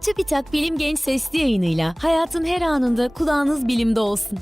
TÜBİTAK Bilim Genç Sesli yayınıyla hayatın her anında kulağınız bilimde olsun.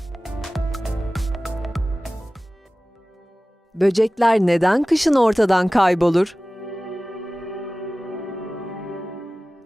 Böcekler neden kışın ortadan kaybolur?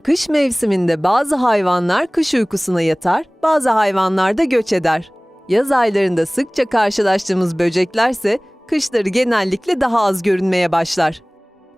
Kış mevsiminde bazı hayvanlar kış uykusuna yatar, bazı hayvanlar da göç eder. Yaz aylarında sıkça karşılaştığımız böceklerse kışları genellikle daha az görünmeye başlar.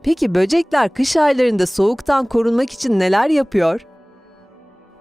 Peki böcekler kış aylarında soğuktan korunmak için neler yapıyor?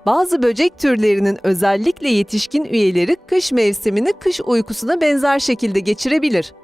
Bazı böcek türlerinin özellikle yetişkin üyeleri kış mevsimini kış uykusuna benzer şekilde geçirebilir.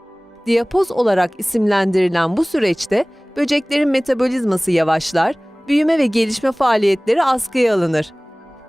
Diyapoz olarak isimlendirilen bu süreçte böceklerin metabolizması yavaşlar, büyüme ve gelişme faaliyetleri askıya alınır.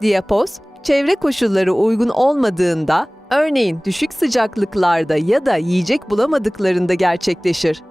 Diyapoz, çevre koşulları uygun olmadığında, örneğin düşük sıcaklıklarda ya da yiyecek bulamadıklarında gerçekleşir.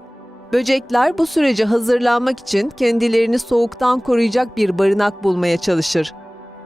Böcekler bu sürece hazırlanmak için kendilerini soğuktan koruyacak bir barınak bulmaya çalışır.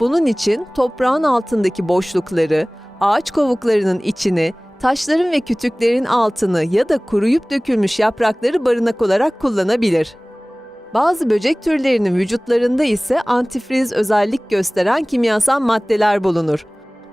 Bunun için toprağın altındaki boşlukları, ağaç kovuklarının içini, taşların ve kütüklerin altını ya da kuruyup dökülmüş yaprakları barınak olarak kullanabilir. Bazı böcek türlerinin vücutlarında ise antifriz özellik gösteren kimyasal maddeler bulunur.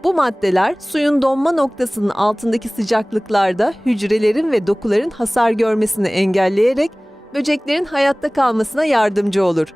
Bu maddeler suyun donma noktasının altındaki sıcaklıklarda hücrelerin ve dokuların hasar görmesini engelleyerek böceklerin hayatta kalmasına yardımcı olur.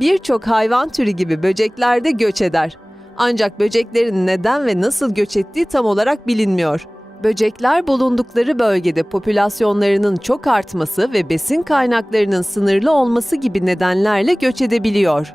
Birçok hayvan türü gibi böcekler de göç eder. Ancak böceklerin neden ve nasıl göç ettiği tam olarak bilinmiyor. Böcekler bulundukları bölgede popülasyonlarının çok artması ve besin kaynaklarının sınırlı olması gibi nedenlerle göç edebiliyor.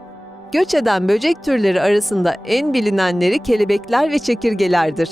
Göç eden böcek türleri arasında en bilinenleri kelebekler ve çekirgelerdir.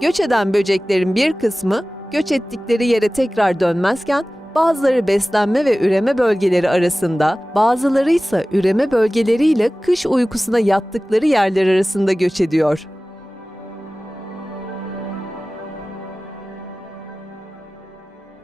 Göç eden böceklerin bir kısmı göç ettikleri yere tekrar dönmezken bazıları beslenme ve üreme bölgeleri arasında, bazıları ise üreme bölgeleriyle kış uykusuna yattıkları yerler arasında göç ediyor.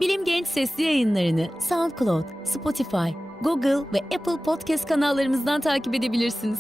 Bilim Genç Sesli yayınlarını SoundCloud, Spotify, Google ve Apple Podcast kanallarımızdan takip edebilirsiniz.